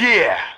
Yeah!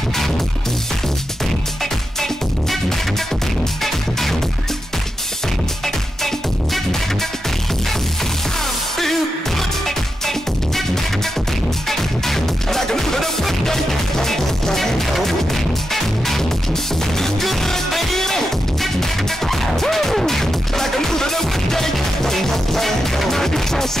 But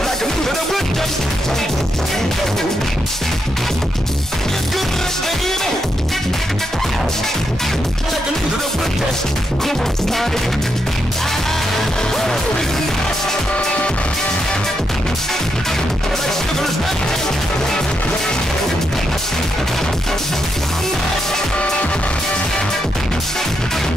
I can move it come on, just Good, baby. I can move come on, with just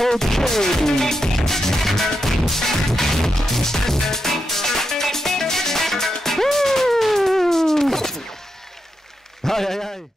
Okay. Woo! Ay, ay, ay.